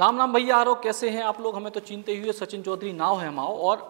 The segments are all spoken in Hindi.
राम राम भैया, आरो कैसे हैं आप लोग? हमें तो चिंते हुए सचिन चौधरी, नाव है हमाओ और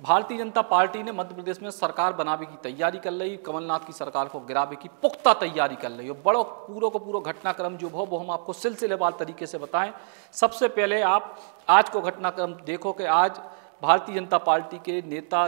भारतीय जनता पार्टी ने मध्य प्रदेश में सरकार बनाने की तैयारी कर रही कमलनाथ की सरकार को गिरावे की पुख्ता तैयारी कर रही है बड़ो, पूरा को पूरा घटनाक्रम जो हो वो हम आपको सिलसिलेवार तरीके से बताएँ। सबसे पहले आप आज को घटनाक्रम देखो कि आज भारतीय जनता पार्टी के नेता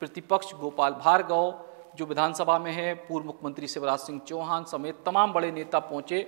प्रतिपक्ष गोपाल भार्गव, जो विधानसभा में है, पूर्व मुख्यमंत्री शिवराज सिंह चौहान समेत तमाम बड़े नेता पहुँचे।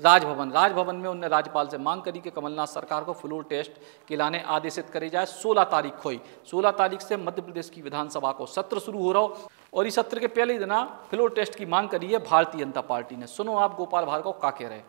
राजभवन। राजभवन में उन्होंने राज्यपाल से मांग करी कि कमलनाथ सरकार को फ्लोर टेस्ट के लाने आदेशित करे जाए। 16 तारीख को ही 16 तारीख से मध्य प्रदेश की विधानसभा को सत्र शुरू हो रहा हो और इस सत्र के पहले दिन फ्लोर टेस्ट की मांग करी है भारतीय जनता पार्टी ने। सुनो आप गोपाल भार्गव का कह रहे।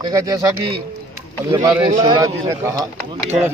देखा जैसा कि अभी हमारे शिवराज जी ने कहा थोड़ा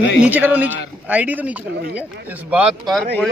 नीचे करो नीचे आईडी तो नीचे कर लो भैया। इस बात पर कोई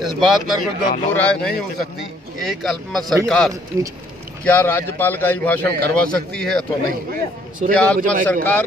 इस बात पर कोई दो राय नहीं हो सकती। एक अल्पमत सरकार क्या राज्यपाल का अभिभाषण करवा सकती है अथवा नहीं? क्या अल्पमत सरकार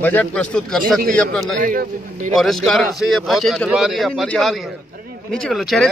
बजट प्रस्तुत कर सकती है अपना? नहीं और इस कारण से ये बहुत अनिवार्य अपरिहार्य है? नीचे कर लो चेहरे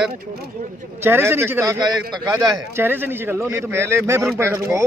चेहरे से नीचे कर का एक तकाजा है चेहरे से नीचे कर लो नहीं तो पहले मैं हो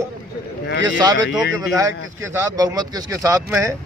ये साबित हो कि विधायक किसके साथ बहुमत किसके साथ में है।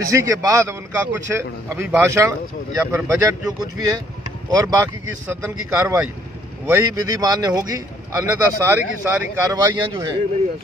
इसी के बाद उनका कुछ अभिभाषण या फिर बजट जो कुछ भी है और बाकी की सदन की कार्रवाई। वही विधि मान्य होगी, अन्यथा सारी की सारी कार्रवाइयाँ जो है,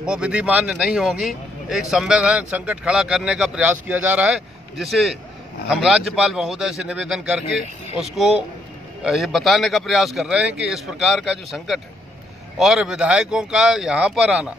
वो विधि मान्य नहीं होंगी। एक संवैधानिक संकट खड़ा करने का प्रयास किया जा रहा है, जिसे हम राज्यपाल महोदय से निवेदन करके उसको ये बताने का प्रयास कर रहे हैं कि इस प्रकार का जो संकट है, और विधायकों का यहाँ पर आना,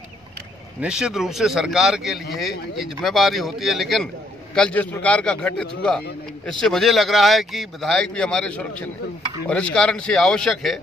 निश्चित रूप से सरकार के लिए ये जिम्मेवारी होती है, लेकिन कल जिस प्रकार का घटित हुआ इससे मुझे लग रहा है कि विधायक भी हमारे सुरक्षित हैं। और इस कारण से आवश्यक है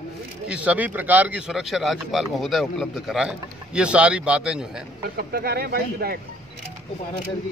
कि सभी प्रकार की सुरक्षा राज्यपाल महोदय उपलब्ध कराएँ। ये सारी बातें जो हैं।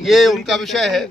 ये उनका विषय है।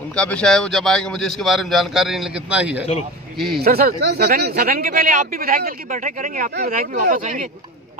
उनका विषय है वो जब आएँगे मुझे इसके बारे में जानकारी नहीं लेकिन इतना ही है कि सर सर सदन सदन के पहले आप भी विधायक दल की बैठक करेंगे आपके विधायक भी वापस आएँगे।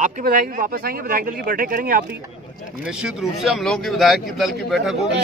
आपके विधायक भी वापस आएँगे विधायक दल की बैठक करेंगे आप भी। निश्चित रूप से हम लोगों की विधायक की दल की बैठक होगी।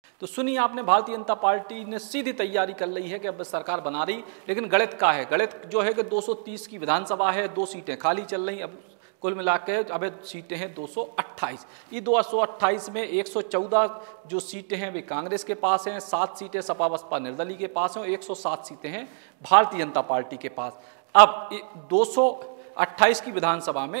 तो सुनिए आपने भारतीय जनता पार्टी ने सीधी तैयारी कर ली है कि अब सरकार बना रही लेकिन गणित का है। गणित जो है कि 230 की विधानसभा है दो सीटें खाली चल रही अब कुल मिला के अब सीटें हैं 228 ये 228 में 114 जो सीटें हैं वे कांग्रेस के पास हैं। सात सीटें सपा बसपा निर्दलीय के पास हैं और एक सौ सात सीटें हैं भारतीय जनता पार्टी के पास। अब दो सौ 28 की विधानसभा में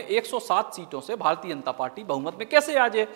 107 सीटों से भारतीय जनता पार्टी बहुमत में। कैसे आ जाए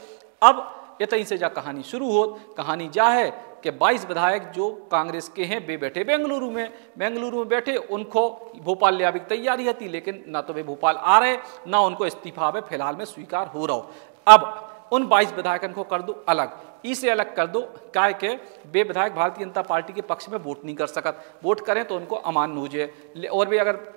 अब तो इतनी से जा कहानी शुरू हो। कहानी जा है कि 22 विधायक जो कांग्रेस के हैं, वे बैठे बेंगलुरु में। बेंगलुरु में बैठे, उनको भोपाल ले आने की तैयारी थी लेकिन ना तो वे भोपाल आ रहे, ना उनको इस्तीफा में फ़िलहाल में स्वीकार हो रहा हो। अब उन 22 विधायकों को कर दो अलग। इसे अलग कर दो। काय के वे विधायक भारतीय जनता पार्टी के पक्ष में वोट नहीं कर सकत। वोट करें तो उनको अमान्य हो जाए। और भी अगर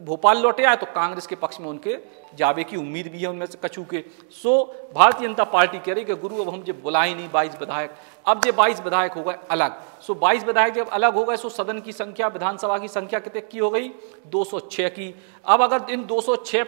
भोपाल लौटे आए तो कांग्रेस के पक्ष में उनके जावे की उम्मीद भी है उनमें से कछू के। सो, भारतीय जनता पार्टी कह रही कि गुरु, अब हम जब बुलाए नहीं बाईस विधायक, अब जो बाईस विधायक हो गए, अलग। सो, बाईस विधायक जब अलग हो गए, सो, सदन की संख्या, विधानसभा की संख्या कितने की हो गई? 206 की। अब अगर इन 206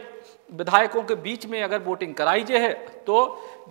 विधायकों के बीच में अगर वोटिंग कराई जाए है तो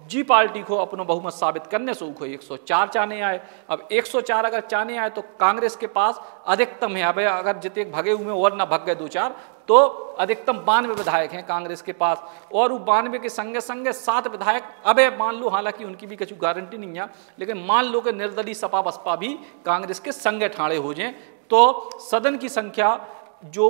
जी पार्टी को अपना बहुमत साबित करने से उनको 104 चाने आए। अब 104 अगर चाने आए तो कांग्रेस के पास अधिकतम है। अब अगर जितने भगे हुए और ना भग गए दो चार तो अधिकतम बानवे विधायक हैं कांग्रेस के पास। और वो बानवे के संगे संगे सात विधायक, अब मान लो, हालाँकि उनकी भी कुछ गारंटी नहीं है, लेकिन मान लो कि निर्दलीय सपा बसपा भी कांग्रेस के संगे ठाड़े हो जाएँ तो सदन की संख्या जो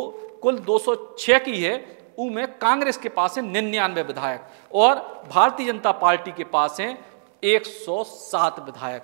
कुल 206 की है उनमें कांग्रेस के पास है निन्यानवे विधायक और भारतीय जनता पार्टी के पास हैं 107 विधायक।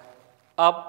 अब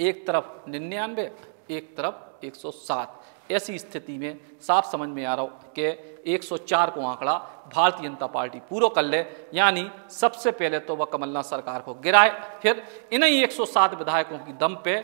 एक तरफ़ निन्यानवे, एक तरफ़ 107 ऐसी स्थिति में साफ़ समझ में आ रहा हो कि 104 को आंकड़ा भारतीय जनता पार्टी पूरा कर ले। यानी सबसे पहले तो वह कमलनाथ सरकार को गिराए, फिर इन्हीं 107 विधायकों की दम पे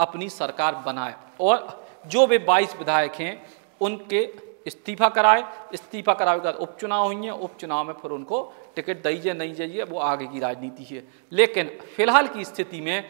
अपनी सरकार बनाए और जो वे 22 विधायक हैं, उनके इस्तीफा कराए इस्तीफा कराए के बाद उपचुनाव हुई हैं, उपचुनाव में फिर उनको टिकट दीजिए नहीं दीजिए वो आगे की राजनीति है। लेकिन फ़िलहाल की स्थिति में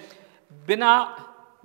बिना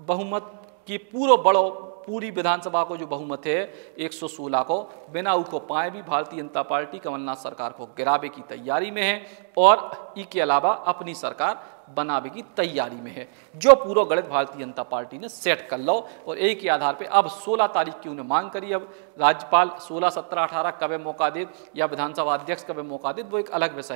बहुमत की पूरा बड़ो, पूरी विधानसभा को जो बहुमत है 116 को, बिना उको पाए भी भारतीय जनता पार्टी कमलनाथ सरकार को गिरावे की तैयारी में है और इसके अलावा अपनी सरकार बनावे की तैयारी में है। जो पूरा गणित भारतीय जनता पार्टी ने सेट कर लो और एक ही आधार पे अब 16 तारीख की उन्हें मांग करी। अब राज्यपाल 16 17 18 कब मौका दे या विधानसभा अध्यक्ष कब मौका दे, वो एक अलग विषय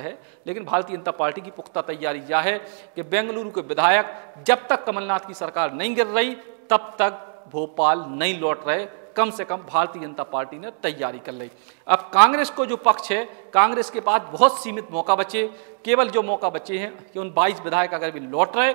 है। लेकिन भारतीय जनता पार्टी की पुख्ता तैयारी यह है कि बेंगलुरु के विधायक जब तक कमलनाथ की सरकार नहीं गिर रही, तब तक भोपाल नहीं लौट रहे। कम से कम भारतीय जनता पार्टी ने तैयारी कर ली। अब कांग्रेस को जो पक्ष है, कांग्रेस के पास बहुत सीमित मौका बचे। केवल जो मौका बचे हैं कि उन 22 विधायक अगर भी लौट रहे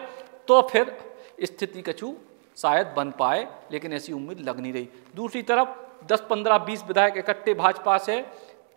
तो फिर स्थिति कछु शायद बन पाए, लेकिन ऐसी उम्मीद लग नहीं रही। दूसरी तरफ़ 10 15 20 विधायक इकट्ठे भाजपा से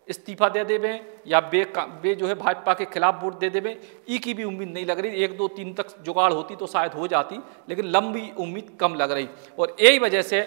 इस्तीफा दे देवे, या बे बे जो है भाजपा के खिलाफ वोट दे देवे, ई की भी उम्मीद नहीं लग रही। एक दो तीन तक जुगाड़ होती तो शायद हो जाती, लेकिन लंबी उम्मीद कम लग रही। और यही वजह से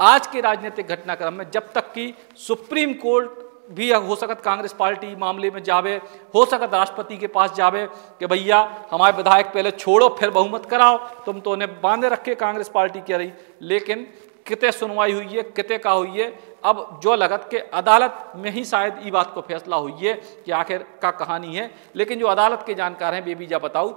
आज के राजनीतिक घटनाक्रम में जब तक कि सुप्रीम कोर्ट भी हो सकत कांग्रेस पार्टी मामले में जावे, हो सकत राष्ट्रपति के पास जावे कि भैया, हमारे विधायक पहले छोड़ो, फिर बहुमत कराओ, तुम तो उन्हें बांधे रखे कांग्रेस पार्टी कह रही लेकिन कितने सुनवाई हुई है, कितने का हुई है, अब जो लगत के अदालत में ही शायद ये बात को फैसला हुई है कि आखिर का कहानी है। लेकिन जो अदालत के जानकार हैं बेबी जा बताऊँ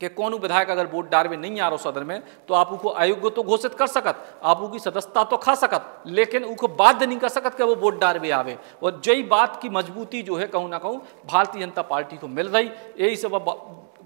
कि कौन विधायक अगर वोट में नहीं आ रहा सदन में तो आप उनको अयोग्य तो घोषित कर सकत, आप की सदस्यता तो खा सकत, लेकिन उनको बाध्य नहीं कर सकत कि वो वोट में आवे। और जई बात की मजबूती जो है, कहूँ ना कहूँ, भारतीय जनता पार्टी को मिल रही। यही सब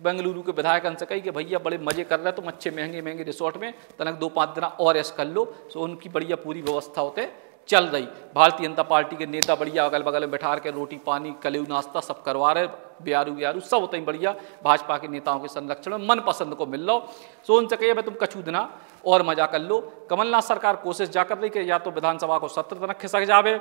बेंगलुरु के विधायक से कही कि भैया बड़े मज़े कर रहे तुम अच्छे महँगे महँगे रिसोर्ट में, तनक दो पाँच दिन और ऐसा कर लो। सो उनकी बढ़िया पूरी व्यवस्था होते चल रही। भारतीय जनता पार्टी के नेता बढ़िया अगल बगल में बैठा के रोटी पानी कलेऊ नाश्ता सब करवा रहे। बियारू बियारू सब होते बढ़िया। भाजपा के नेताओं के संरक्षण में मन पसंद को मिल लो। सो उनसे कहिए भाई तुम कछू दिना और मज़ा कर लो। कमलनाथ सरकार कोशिश जा कर रही कि या तो विधानसभा को सत्र तक खिसक जावे,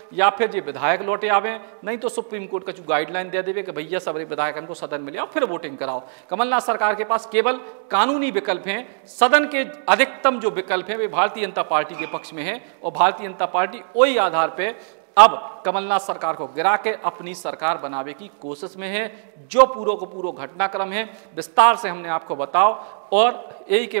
या फिर ये विधायक लौटे आवे। नहीं तो सुप्रीम कोर्ट कछु गाइडलाइन दे देवे कि भैया सबरे विधायकन को सदन में लिया फिर वोटिंग कराओ। कमलनाथ सरकार के पास केवल कानूनी विकल्प हैं। सदन के अधिकतम जो विकल्प हैं, वे भारतीय जनता पार्टी के पक्ष में है और भारतीय जनता पार्टी वही आधार पर अब कमलनाथ सरकार को गिरा के अपनी सरकार बनावे की कोशिश में है। जो पूरा को पूरा घटनाक्रम है, विस्तार से हमने आपको बताओ। और यही के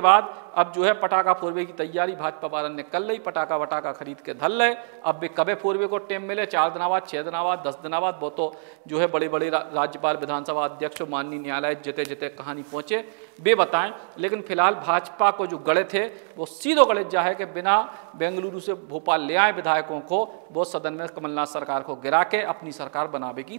बाद अब जो है पटाखा फोरवे की तैयारी भाजपा वालन ने कर ली, पटाखा वटाखा खरीद के धल ले। अब भी कबे फोरवे को टेम मिले? चार दिन बाद छः दिन बाद, दस दिन बाद, वो तो जो है बड़े बड़े राज्यपाल, विधानसभा अध्यक्ष, माननीय न्यायालय जिते जिते कहानी पहुँचे, वे बताएँ। लेकिन फ़िलहाल भाजपा को जो गणित है वो सीधो गणित जा है कि बिना बेंगलुरु से भोपाल ले आए विधायकों को, वो सदन में कमलनाथ सरकार को गिरा के अपनी सरकार बनावे की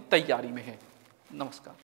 तैयारी में है। नमस्कार।